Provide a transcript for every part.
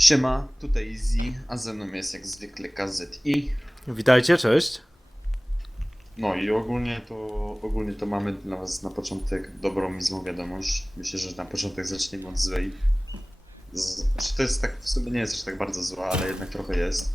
Siema, tutaj Easy, a ze mną jest jak zwykle KZI. Witajcie, cześć. No i ogólnie to, ogólnie to mamy dla was na początek dobrą i złą wiadomość. Myślę, że na początek zaczniemy od złej. Z, znaczy to jest tak, w sumie nie jest aż tak bardzo zła, ale jednak trochę jest.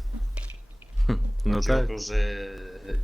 No Chodzi tak. o to, że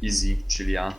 Easy, czyli ja,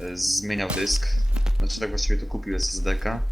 e, zmieniał dysk. Znaczy tak właściwie to kupił SSD-ka.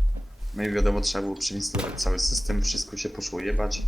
No i wiadomo, trzeba było przeinstalować cały system, wszystko się poszło jebać.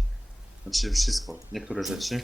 Znaczy wszystko, niektóre rzeczy.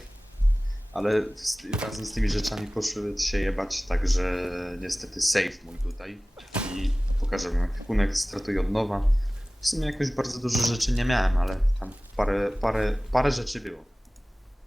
Ale z, razem z tymi rzeczami poszły się jebać, także niestety save mój tutaj. I pokażę wam kwikunek, startuję od nowa. W sumie jakoś bardzo dużo rzeczy nie miałem, ale tam parę, parę, parę rzeczy było.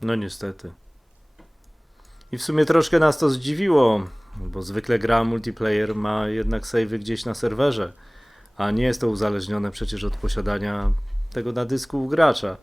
No niestety. I w sumie troszkę nas to zdziwiło, bo zwykle gra multiplayer ma jednak savey gdzieś na serwerze, a nie jest to uzależnione przecież od posiadania tego na dysku u gracza.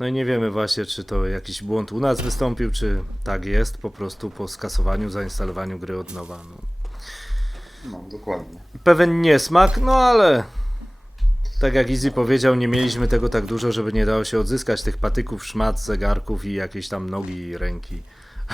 No i nie wiemy właśnie, czy to jakiś błąd u nas wystąpił, czy tak jest po prostu po skasowaniu, zainstalowaniu gry od nowa. No. No, dokładnie. Pewien niesmak, no ale tak jak Easy powiedział, nie mieliśmy tego tak dużo, żeby nie dało się odzyskać tych patyków, szmat, zegarków i jakieś tam nogi i ręki.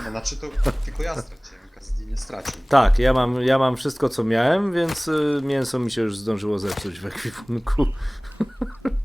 No, znaczy to tylko ja straciłem, Kazdi nie stracił. Tak, ja mam, ja mam wszystko co miałem, więc y, mięso mi się już zdążyło zepsuć w ekwipunku.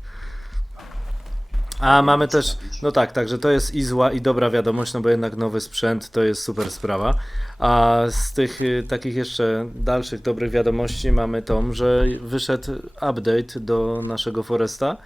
A mamy też, no tak, także to jest i zła i dobra wiadomość, no bo jednak nowy sprzęt to jest super sprawa. A z tych y, takich jeszcze dalszych dobrych wiadomości mamy tą, że wyszedł update do naszego Foresta.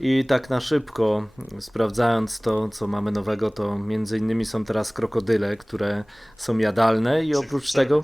I tak na szybko, sprawdzając to, co mamy nowego, to między innymi są teraz krokodyle, które są jadalne i oprócz tego...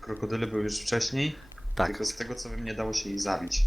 Krokodyle były już wcześniej, Tak. tylko z tego co wiem nie dało się ich zabić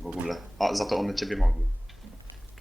w ogóle. A za to one ciebie mogły.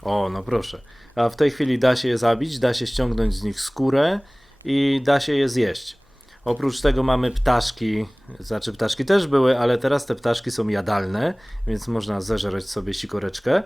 O, no proszę. A w tej chwili da się je zabić, da się ściągnąć z nich skórę i da się je zjeść. Oprócz tego mamy ptaszki, znaczy ptaszki też były, ale teraz te ptaszki są jadalne, więc można zeżreć sobie sikoreczkę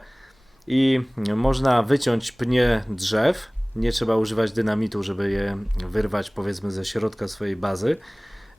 i można wyciąć pnie drzew. Nie trzeba używać dynamitu, żeby je wyrwać powiedzmy ze środka swojej bazy.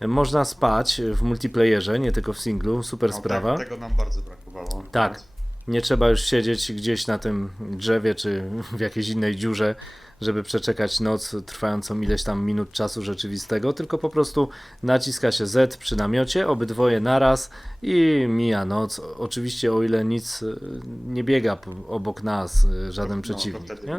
Można spać w multiplayerze, nie tylko w singlu, super No, sprawa. Te, tego nam bardzo brakowało. Tak. Nie trzeba już siedzieć gdzieś na tym drzewie czy w jakiejś innej dziurze, żeby przeczekać noc trwającą ileś tam minut czasu rzeczywistego, tylko po prostu naciska się Z przy namiocie, obydwoje naraz i mija noc. Oczywiście o ile nic y, nie biega obok nas, y, żaden no, przeciwnik. To wtedy nie?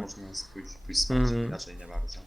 można pójść, pójść spać, inaczej nie bardzo.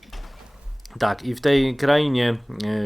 Tak, i w tej krainie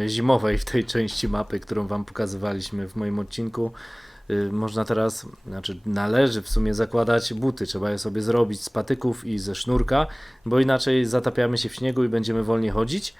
e, zimowej, w tej części mapy, którą Wam pokazywaliśmy w moim odcinku, można teraz, znaczy należy w sumie zakładać buty. Trzeba je sobie zrobić z patyków i ze sznurka, bo inaczej zatapiamy się w śniegu i będziemy wolniej chodzić.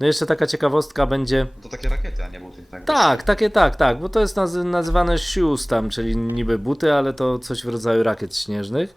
No jeszcze taka ciekawostka będzie. To takie rakiety, a nie buty, tak? Tak, takie tak, tak, bo to jest nazy- nazywane shoes tam, czyli niby buty, ale to coś w rodzaju rakiet śnieżnych.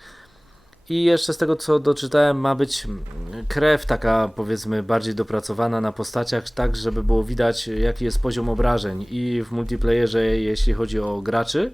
I jeszcze z tego co doczytałem, ma być krew taka powiedzmy bardziej dopracowana na postaciach, tak żeby było widać jaki jest poziom obrażeń i w multiplayerze jeśli chodzi o graczy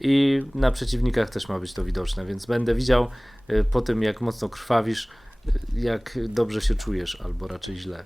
i na przeciwnikach też ma być to widoczne, więc będę widział y, po tym jak mocno krwawisz, y, jak dobrze się czujesz albo raczej źle.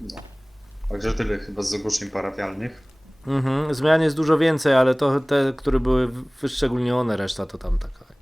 No. Także tyle chyba z ogłoszeń parafialnych. Mhm. Zmian jest dużo więcej, ale to te, które były wyszczególnione, reszta to tam taka.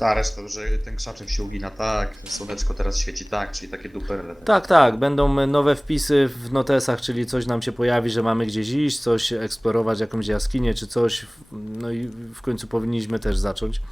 Ta reszta, że ten krzaczek się ugina tak, słoneczko teraz świeci tak, czyli takie duperele. Tak, tak, będą nowe wpisy w notesach, czyli coś nam się pojawi, że mamy gdzieś iść, coś eksplorować, jakąś jaskinię czy coś. No i w końcu powinniśmy też zacząć.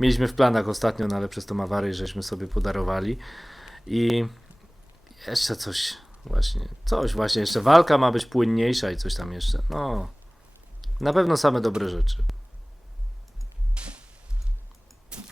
Mieliśmy w planach ostatnio, no ale przez tą awarię żeśmy sobie podarowali. I jeszcze coś właśnie, coś właśnie, jeszcze walka ma być płynniejsza i coś tam jeszcze. No, na pewno same dobre rzeczy.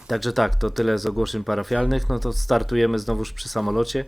Także tak, to tyle z ogłoszeń parafialnych. No to startujemy znowuż przy samolocie.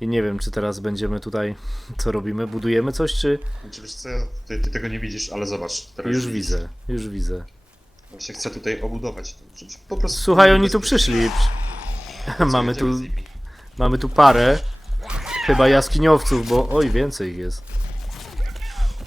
I nie wiem, czy teraz będziemy tutaj, co robimy, budujemy coś, czy Znaczy wiesz co, ty, ty tego nie widzisz, ale zobacz. Teraz już widzę, już widzę. Właśnie chcę tutaj obudować po prostu... Słuchaj, oni tu przyszli. mamy, tu, mamy tu parę, chyba jaskiniowców, bo oj, więcej ich jest.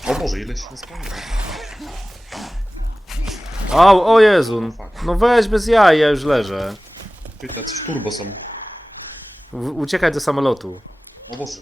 O Boże, ile się nie spełniło. Au, o Jezu, no weź bez jaj, ja już leżę. Ty, coś turbo są. W, uciekać do samolotu. O Boże.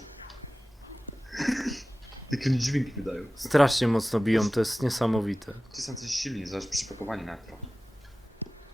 Jakie oni dźwięki wydają. Strasznie mocno biją, to jest niesamowite. Ci są coś silni, zaś przypakowani na trochę.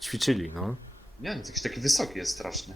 Ćwiczyli, no. Nie, nie, jakiś taki wysoki jest strasznie.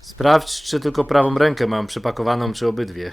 Sprawdź, czy tylko prawą rękę mam przypakowaną, czy obydwie.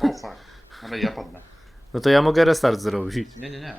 O fuck. Ale ja padnę. No to ja mogę restart zrobić. Nie, nie, nie.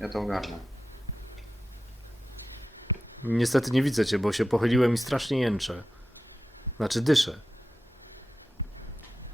Ja to ogarnę. Niestety nie widzę cię, bo się pochyliłem i strasznie jęczę. Znaczy dyszę.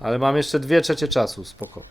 Ale mam jeszcze dwie trzecie czasu, spoko.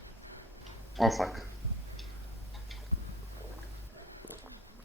O fuck.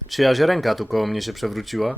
Czyjaś ręka tu koło mnie się przewróciła?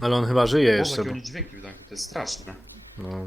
Ale on chyba żyje Boże, jeszcze. jakie Bo... oni dźwięki wydają, to jest straszne. No.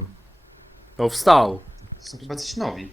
O, wstał. To są chyba coś nowi.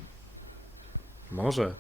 Może.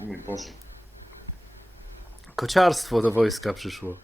O mój Boże. Kociarstwo do wojska przyszło.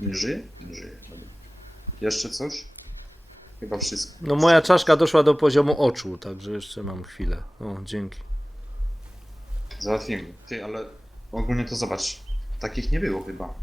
Nie żyje? Nie żyje. Dobra. Jeszcze coś? Chyba wszystko. No moja czaszka doszła do poziomu oczu, także jeszcze mam chwilę. O, dzięki. Załatwimy. Ty, ale ogólnie to zobacz. Takich nie było chyba.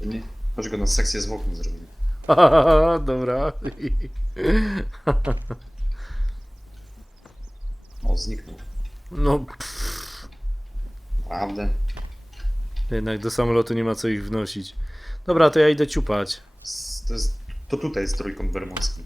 Nie? nie? Chodź go na sekcję zwłok zrobimy. Haha, dobra. O, zniknął. No, Prawdę. jednak do samolotu nie ma co ich wnosić. Dobra, to ja idę ciupać. S- To, jest, to tutaj jest trójkąt bermudzki.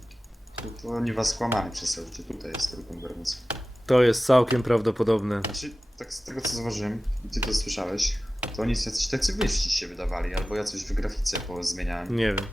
To, to oni was skłamali życie. Tutaj jest trójkąt bermudzki. To jest całkiem prawdopodobne. Znaczy, tak z tego co zauważyłem, i ty to słyszałeś, to oni jacyś tacy wyżsi się wydawali, albo ja coś w grafice pozmieniałem. Nie wiem.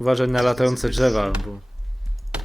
Uważaj na latające drzewa, bo...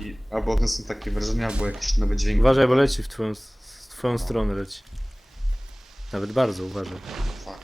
I, albo one są takie wrażenia, albo jakieś nowe dźwięki. Uważaj, bo leci w twoją, w twoją stronę leci. Nawet bardzo uważaj. Fuck.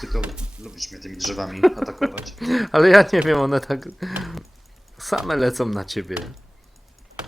Ty to lubisz mnie tymi drzewami atakować. Ale ja nie wiem, one tak same lecą na ciebie.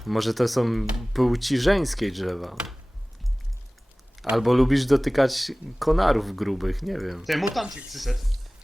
Może to są płci żeńskiej drzewa. Albo lubisz dotykać konarów grubych, nie wiem. Ty, mutancik przyszedł.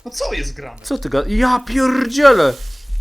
No co jest grane? Co ty ga... Ja pierdzielę!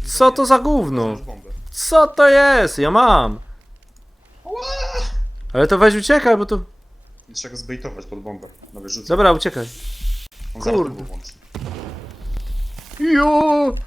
Co to za gówno? Masz bombę. Co to jest? Ja mam! Ale to weź uciekaj, bo to... I Trzeba go zbejtować pod bombę. No wyrzucę. Dobra, uciekaj. On zaraz kurde. to włączy. Jo!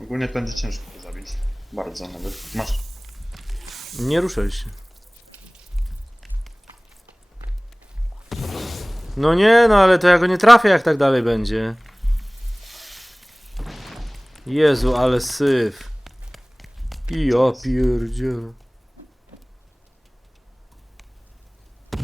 Ogólnie to będzie ciężko to zabić. Bardzo nawet. Masz. Nie ruszaj się. No nie, no ale to ja go nie trafię, jak tak dalej będzie. Jezu, ale syf. I ja pierdzielę.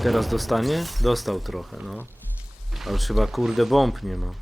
Teraz dostanie? Dostał trochę, no. Ale chyba kurde bomb nie ma.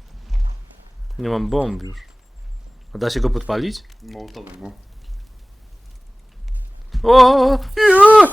Nie mam bomb już. A da się go podpalić? Mołotowym, no. O! Ja!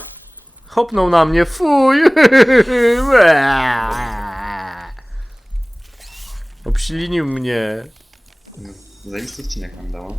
Hopnął na mnie, fuj! Obsilinił mnie. no. Zajebisty odcinek nam dało.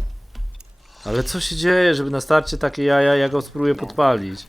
Ale co się dzieje, żeby na starcie takie jaja, ja go spróbuję podpalić?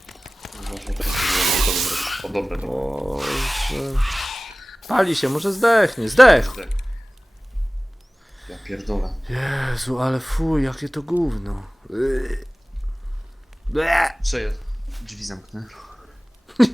Właśnie teraz było mołotowy zrobić. O, dobre, dobre. Boże. Pali się, może zdechnie. Zdech! Zdech. Ja pierdolę. Jezu, ale fuj, jakie to gówno. Yy. Ble. Przeję. Drzwi zamknę.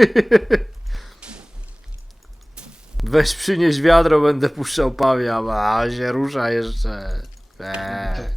Weź przynieś wiadro, będę puszczał pawiam, a się rusza jeszcze. Eee.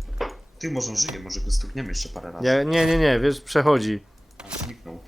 Ty może on żyje, może go stukniemy jeszcze parę razy. Ja, nie, nie, nie, wiesz, przechodzi. A, zniknął.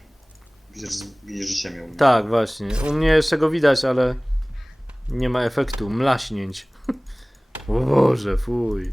Widzisz, widzisz, że się miał. Tak, właśnie. U mnie jeszcze go widać, ale nie ma efektu mlaśnięć. O Boże, fuj.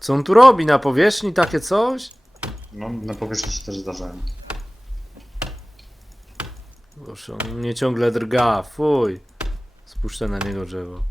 Co on tu robi? Na powierzchni takie coś? No, na powierzchni się też zdarzają. Boże, on mnie ciągle drga, fuj. Spuszczę na niego drzewo.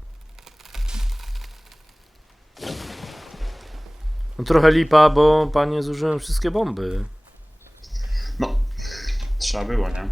No trochę lipa, bo panie zużyłem wszystkie bomby. No, trzeba było, nie?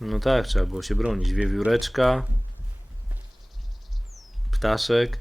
No tak, trzeba było się bronić. Wiewióreczka. Ptaszek.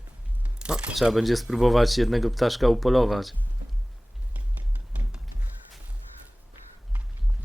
No, trzeba będzie spróbować jednego ptaszka upolować.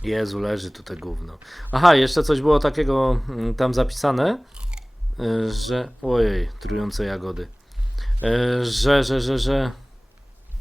Jezu, leży tu te gówno. Aha, jeszcze coś było takiego mm, tam zapisane, y, że... Ojej, trujące jagody. Y, Że, że, że, że...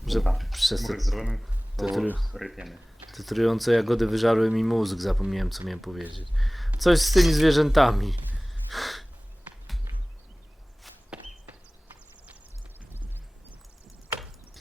Że przez te, murek zrobimy, to te tru- rypiemy. te trujące jagody wyżarły mi mózg, zapomniałem co miałem powiedzieć. Coś z tymi zwierzętami.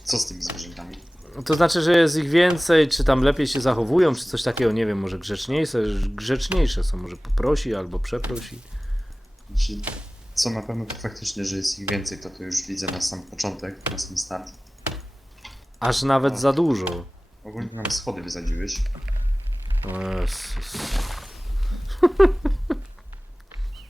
Co z tymi zwierzętami? To znaczy, że jest ich więcej, czy tam lepiej się zachowują, czy coś takiego, nie wiem, może grzeczniejsze, grzeczniejsze są, może poprosi albo przeprosi. Znaczy, co na pewno to faktycznie, że jest ich więcej, to to już widzę na sam początek, na sam start. Aż nawet za dużo. Ogólnie nam schody wysadziłeś. O Jezus.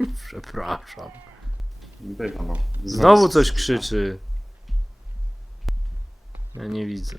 Przepraszam. Bywa no. Znowu coś krzyczy. Ja nie widzę.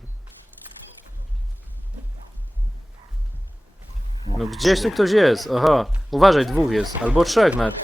No gdzieś tu ktoś jest. Aha. Uważaj, dwóch jest. Albo trzech nawet.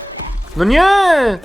No nie!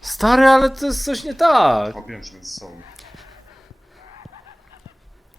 Stary, ale to jest coś nie tak. Chopiłem się między sobą.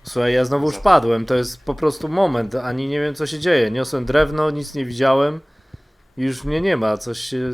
Słuchaj, ja znowu wpadłem. To jest po prostu moment. Ani nie wiem co się dzieje. Niosłem drewno, nic nie widziałem. I już mnie nie ma. Coś się...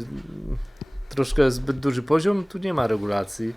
Troszkę zbyt duży poziom. Tu nie ma regulacji.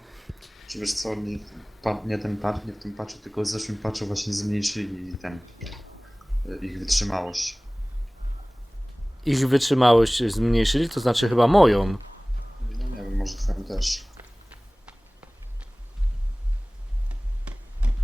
Czy wiesz co, nie, pa, nie ten patch, nie w tym patchu, tylko w zeszłym patchu właśnie zmniejszyli ten y, ich wytrzymałość. Ich wytrzymałość zmniejszyli, to znaczy chyba moją. No nie wiem, może twoją też.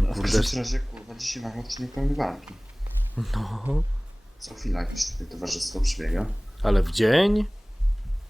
No, w każdym razie, kurwa, dzisiaj mam odcinek pełny walki. No. Co chwila jakieś tutaj towarzystwo przybiega. Ale w dzień?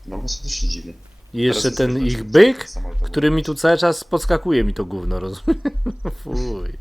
No właśnie też się dziwię. I jeszcze Teraz ten ich byk, który mi tu cały czas podskakuje mi to gówno, rozumiem? Fuj.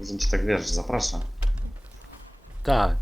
Może cię tak wiesz, zapraszam Tak,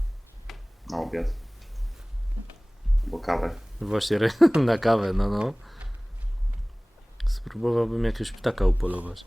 na obiad. Albo kawę. właśnie na kawę, no no. Spróbowałbym jakiegoś ptaka upolować.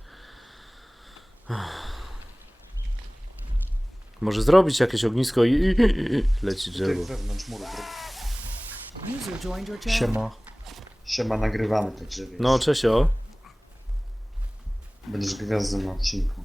Może zrobić jakieś ognisko i, i, i leci drzewo. wewnątrz muru. zrób. User joined your channel. Siema. Siema nagrywamy, także wiesz. No, Czesio. Będziesz gwiazdą na odcinku.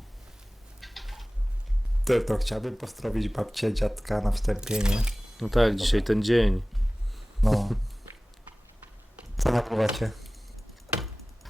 To, to chciałbym pozdrowić babcię, dziadka na wstępie, nie? No tak, dzisiaj ten dzień. No. Co napływacie?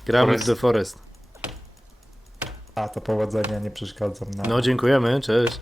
Gramy Forest. w The Forest. A, to powodzenia, nie przeszkadzam na... No, dziękujemy, cześć.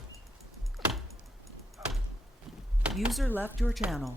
User left your channel.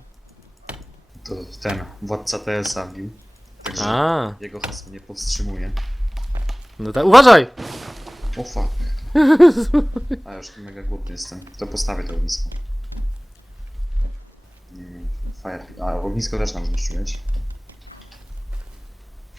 To ten władca TS-a bił. Także A, jego hasło nie powstrzymuje. no tak, uważaj! O fuck. A już tu mega głupny jestem. To postawię to ognisko. Mm, Fire. A ognisko też nam zniszczyłeś.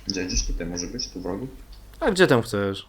Gdzie? Gdzieś tutaj może być? Tu w rogu? A gdzie tam chcesz?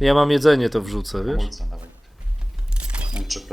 Ja mam jedzenie, to wrzucę, wiesz? Hamulca dawaj.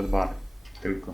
Bar. Tylko.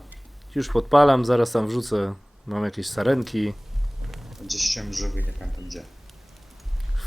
Już podpalam, zaraz tam wrzucę. Mam jakieś sarenki. Gdzieś ściąłem żywy, nie pamiętam gdzie.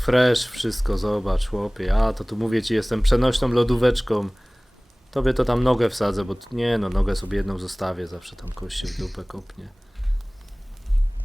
Fresh, wszystko, zobacz, chłopie. A, to tu mówię ci, jestem przenośną lodóweczką. Tobie to tam nogę wsadzę, bo t- nie no, nogę sobie jedną zostawię, zawsze tam kość się w dupę kopnie.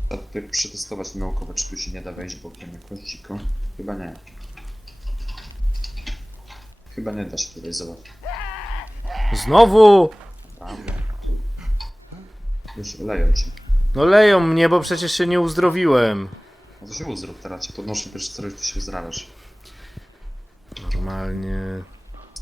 Trzeba tutaj przetestować naukowo, czy tu się nie da wejść bokiem jakoś dziko. Chyba nie. Chyba nie da się tutaj, zobacz. Znowu! Tu. Już leją cię. No leją mnie, bo przecież się nie uzdrowiłem. No to się uzdrów teraz, cię podnoszę pierwszy co tu się uzdrawiasz. Normalnie.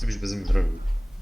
Ty byś bez mnie zrobił?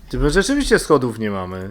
Ty, bo rzeczywiście schodów nie mamy.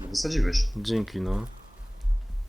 No wysadziłeś. Dzięki, no.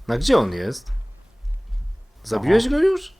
Na gdzie on jest? Zabiłeś go już?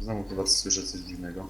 Znowu chyba słyszę coś dziwnego.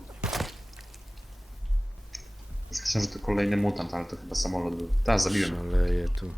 Myślałem, że to kolejny mutant, ale to chyba samolot był. Tak, zabiłem. Szaleję tu.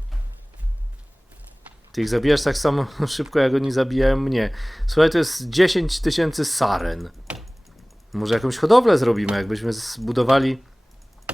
Ty ich zabijasz tak samo szybko, jak oni zabijają mnie. Słuchaj, to jest 10 tysięcy saren. Może jakąś hodowlę zrobimy, jakbyśmy zbudowali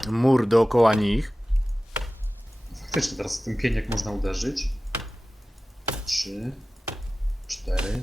mur dookoła nich. Faktycznie, teraz w ten pieniek można uderzyć. Trzy, cztery,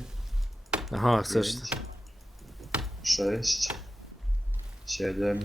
Aha, chcesz... pięć, sześć, siedem,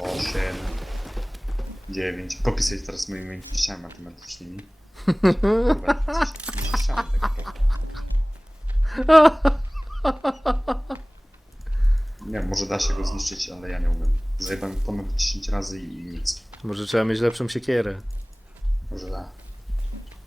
osiem, dziewięć. Popisuj teraz moimi umiejętnościami matematycznymi. Chyba nie. Nie może da się go zniszczyć, ale ja nie umiem. Zajebałem ponad 10 razy i nic. Może trzeba mieć lepszą siekierę. Może da.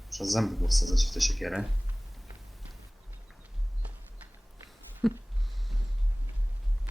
Trzeba zęby go wsadzać w tę siekierę.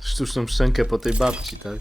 Sztuczną szczękę po tej babci, tak?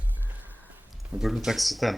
Ogólnie tak z ten.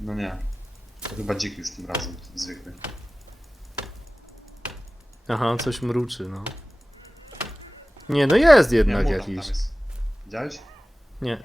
No nie. To chyba dzik już tym razem, zwykły. Aha, coś mruczy, no. Nie, no jest Nie, jednak tam jakiś. jest. Widziałeś? Nie.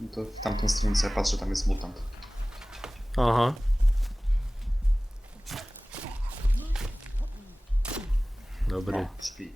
No to w tamtą stronę patrzę, tam jest mutant. Aha. Dobry. No, śpi.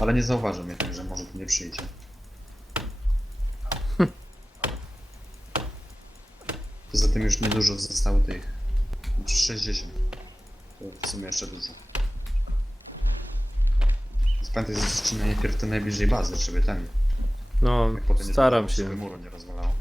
Ale nie zauważył mnie, także może tu nie przyjdzie. Poza tym już niedużo zostało tych. Już 60. To w sumie jeszcze dużo. Więc Pamiętaj, że zacznij najpierw te najbliżej bazy, żeby ten. No, jak potem nie staram żeby się. muru nie rozwalało.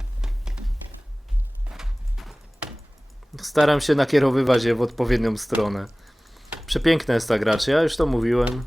Staram się nakierowywać je w odpowiednią stronę. Przepiękna jest ta gra, czy ja już to mówiłem.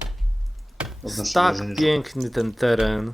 Tak wrażenie, że- piękny ten teren.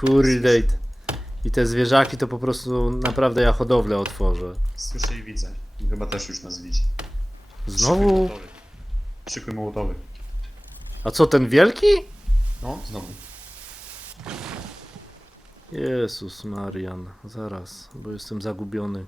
Kurde. I te zwierzaki to po prostu naprawdę ja hodowlę otworzę. Słyszę i widzę. Chyba też już nas widzi. Znowu? Przykój mołotowy. A co ten wielki? No, znowu. Jezus Marian, zaraz, bo jestem zagubiony.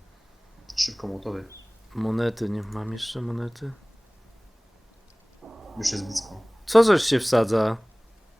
Szybko mołotowy. Monety, nie mam jeszcze monety? Już jest blisko. Co coś się wsadza?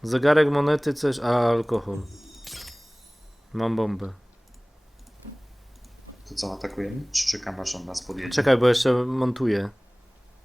Zegarek, monety, coś, a alkohol. Mam bombę. To co, atakujemy? Czy czekamy aż on nas podjedzie? Czekaj, bo jeszcze montuję.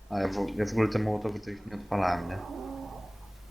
A ja w, ja w ogóle te mołotowy to ich nie odpalałem, nie?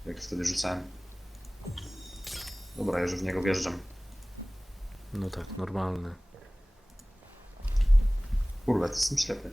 Jak wtedy rzucałem. Dobra, ja już w niego wjeżdżam. No tak, normalne. Kurwa, to jestem ślepy.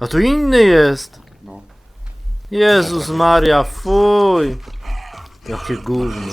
A tu inny jest! No. Jezus Maria, fuj! Jakie gówno.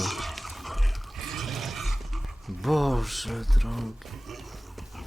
Boże drogi.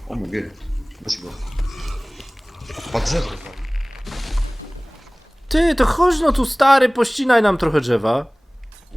O mój gier. Weź go. Pod drzewo. Ty, to chodź no tu stary, pościnaj nam trochę drzewa.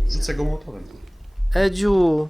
Rzucę go mołotowem. Edziu.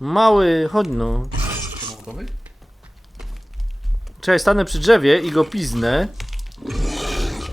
Mały, chodź no. Czekaj, stanę przy drzewie i go piznę.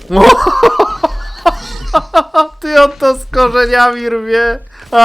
O! Ty on to z korzeniami rwie.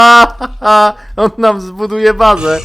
A, on nam zbuduje bazę.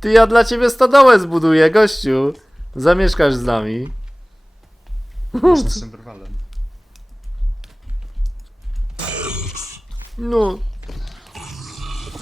Ty ja dla ciebie stodołę zbuduję, gościu. Zamieszkasz z nami. Naszym drwalem. No.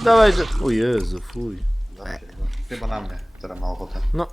Dawaj, że... O Jezu, fuj. Chyba na mnie. Teraz ma ochotę. No.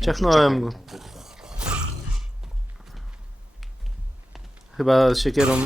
Ciachnąłem go. Czekaj, tam, Chyba siekierą...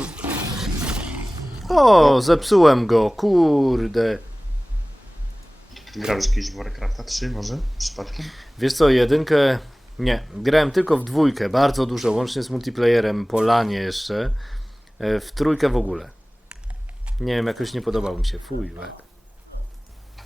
O, zepsułem go, kurde. Grałeś kiedyś w Warcrafta 3 może? Przypadkiem? Wiesz co, jedynkę... Nie, grałem tylko w dwójkę, bardzo dużo, łącznie z multiplayerem, po lanie jeszcze. E, W trójkę w ogóle. Nie wiem, jakoś nie podobał mi się, fuj, łe.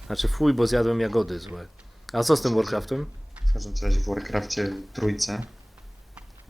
Znaczy fuj, bo zjadłem jagody złe. A co z tym Warcraftem? W każdym razie w Warcrafcie trójce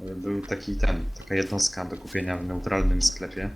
był taki ten, taka jednostka do kupienia w neutralnym sklepie.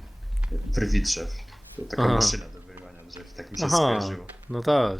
Wyrwi drzew. To taka Aha. maszyna do wyrywania drzew, tak mi się Aha, skojarzyło. no tak.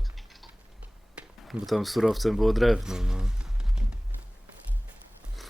Bo tam surowcem było drewno, no.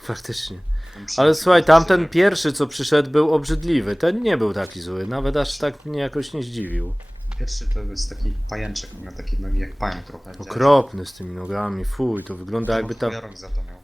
Faktycznie. Tam przy- Ale słuchaj, tamten pierwszy, co przyszedł, był obrzydliwy. Ten nie był taki zły. Nawet aż tak mnie jakoś nie zdziwił. Pierwszy to jest taki pajęczek, miał takie nogi jak pająk trochę. Okropny z tymi nogami, fuj, to wygląda jakby tam... Za to miał.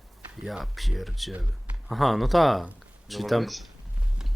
Ja pierdzielę. Aha, no tak. Czyli tam...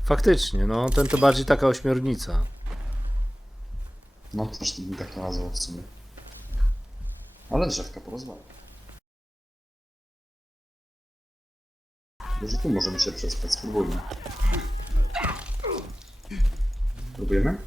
Faktycznie, no, ten to bardziej taka ośmiornica. No też bym tak to nazwał w sumie. Ale drzewka porozwala. Może tu możemy się przespać, spróbujmy. Próbujemy?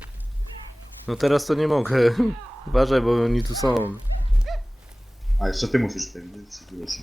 No teraz to nie mogę. Uważaj, bo oni tu są. A, jeszcze ty musisz tutaj, widzisz, się.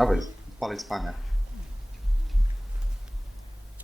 Dawaj, odpalaj spania.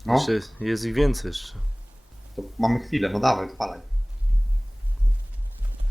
No, Jeszcze jest ich więcej jeszcze. to mamy chwilę, no dawaj, odpalaj.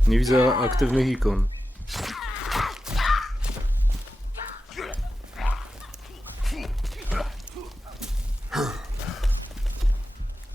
Nie widzę aktywnych ikon.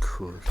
Kurde.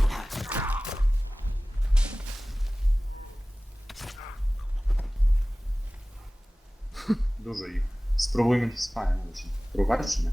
Dużo ich. Spróbujmy to spania, musi. Próbować czy nie?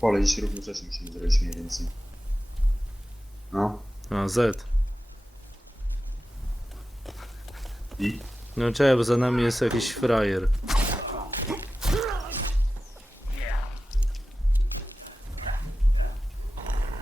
Poleć równocześnie musimy zrobić mniej więcej. No, A, Z. i? No czekaj, bo za nami jest jakiś frajer.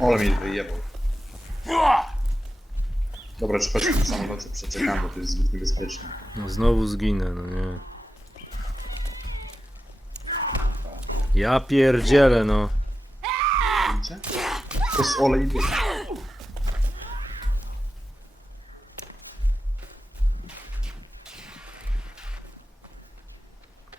Ole mnie wyjebał. Dobra, czy chodźmy w samolocie, przeczekam, bo to jest zbyt niebezpieczne. No znowu zginę, no nie. Ja pierdzielę, no. Widzicie? To jest olej.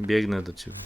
Biegnę do ciebie.